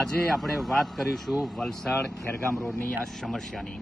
આજે આપણે વાત કરીશું વલસાડ ખેરગામ રોડની આ સમસ્યાની.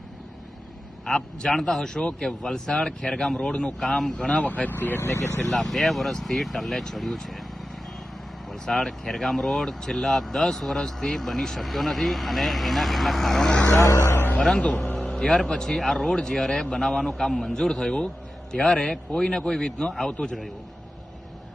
આપ જાણતા હશો કે વલસાડ ખેરગામ રોડનું કામ ઘણા વખતથી એટલે કે છેલ્લા બે વર્ષથી ટલ્લે ચડ્યું છે. વલસાડ ખેરગામ રોડ છેલ્લા દસ વર્ષથી બની શક્યો નથી અને એના કેટલાક કારણો હતા પરંતુ ત્યાર પછી આ રોડ જ્યારે બનાવવાનું કામ મંજૂર થયું, ત્યારે કોઈને કોઈ વિઘ્નો આવતું જ રહ્યું.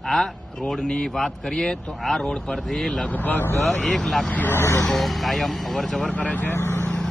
આ રોડની વાત કરીએ તો આ રોડ પરથી લગભગ એક લાખથી વધુ લોકો કાયમ અવરજવર કરે છે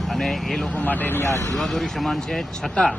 અને એ લોકો માટેની આ જીવાદોરી સમાન છે. છતાં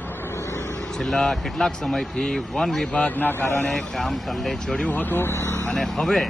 છેલ્લા કેટલાક સમયથી વન વિભાગના કારણે કામ તલ્લે ચડ્યું હતું અને હવે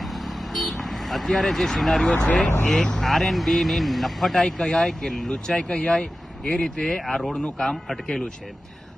અત્યારે જે સિનારીઓ છે એ આરએનબીની નફટાઈ કહેવાય કે લુચાઈ કહેવાય એ રીતે આ રોડનું કામ અટકેલું છે.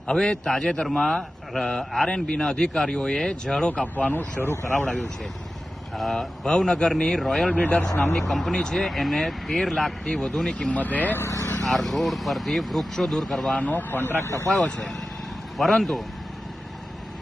હવે તાજેતરમાં આરએનબીના અધિકારીઓએ ઝાડો કાપવાનું શરૂ કરાવડાવ્યું છે. ભાવનગરની રોયલ બિલ્ડર્સ નામની કંપની છે. એને તેર લાખથી વધુની કિંમતે આ રોડ પરથી વૃક્ષો દૂર કરવાનો કોન્ટ્રાક્ટ અપાયો છે. પરંતુ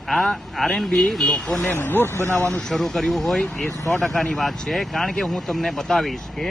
આ આરએનબી લોકોને મૂર્ખ બનાવવાનું શરૂ કર્યું હોય એ સો ટકાની વાત છે. કારણ કે હું તમને બતાવીશ કે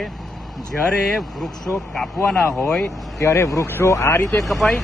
જ્યારે વૃક્ષો કાપવાના હોય, ત્યારે વૃક્ષો આ રીતે કપાય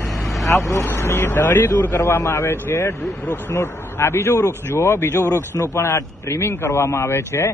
આ વૃક્ષની ડાળી દૂર કરવામાં આવે છે. વૃક્ષનું, આ બીજું વૃક્ષ જુઓ, બીજું વૃક્ષનું પણ આ ટ્રીમિંગ કરવામાં આવે છે.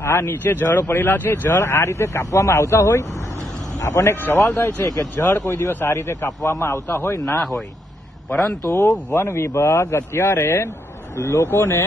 આ નીચે જળ પડેલા છે. જળ આ રીતે કાપવામાં આવતા હોય. આપણને એક સવાલ થાય છે કે જળ કોઈ દિવસ આ રીતે કાપવામાં આવતા હોય, ના હોય. પરંતુ વન વિભાગ અત્યારે લોકોને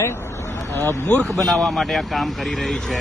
મૂર્ખ બનાવવા માટે આ કામ કરી રહી છે.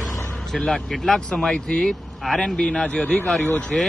છેલ્લા કેટલાક સમયથી આરએનબીના જે અધિકારીઓ છે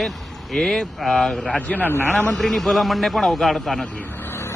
એ રાજ્યના નાણામંત્રીની ભલામણને પણ અવગાડતા નથી.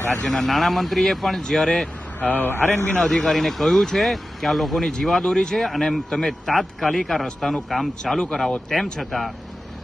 રાજ્યના નાણામંત્રીએ પણ જ્યારે આરએનબીના અધિકારીને કહ્યું છે કે આ લોકોની જીવાદોરી છે અને તમે તાત્કાલિક આ રસ્તાનું કામ ચાલુ કરાવો તેમ છતાં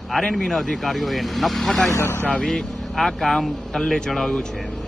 આરએનબીના અધિકારીઓએ નફટાઈ દર્શાવી આ કામ તલ્લે ચડાવ્યું છે.